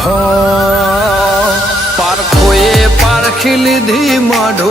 હો પારખોએ પારખી લીધી માઢો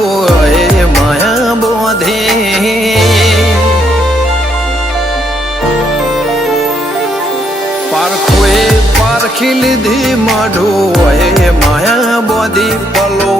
એ માયા બોધે. પારખોએ પારખી લીધી માઢો એ માયા બોધી. પલો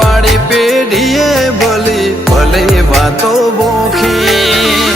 વાળી પેઢીએ ભલે ભલે વાતો બોખી.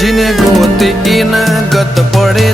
જીને ગોતી ઇન ગત પડે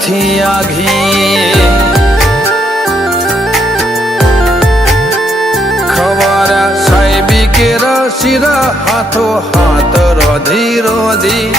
નથી આઘી ખબર સાહેબી કે શિરા હાથો હાથ રોધી રોધી.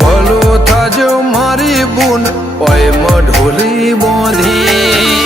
ભલો થજો મારી બુન, ઓય મઢોલી બોધી.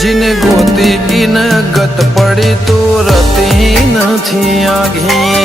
જીને ગોતી ઇન ગત પડી તો રતી નથી આઘી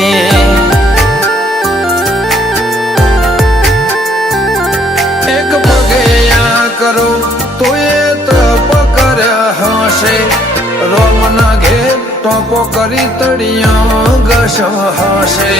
ટોપો કરી તળિયા ઘસ હશે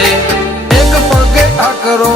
એક પગે કરો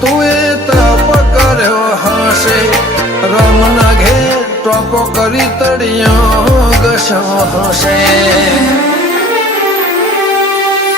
તો એ તપ કર્યો હશે. રોમના ઘેર ટોપો કરી તળિયા ઘસ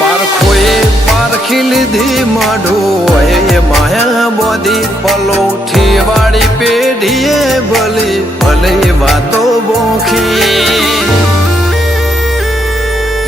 પારખોએ પારખી લીધી માઢું એ માયા બોધી પલોઠી વાળી પેઢીએ ભલી, ભલે વાતો બોખી.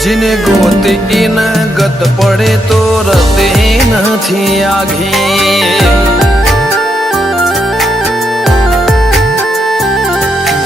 જીને ગોતી ઈન, ગત પડે તો રતે નથી આઘી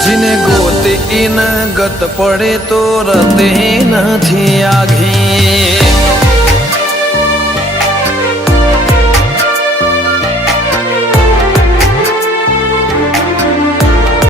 જીને ગોતી ઈન, ગત પડે તો રતે નથી આઘી